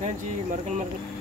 जी मरकल मरकल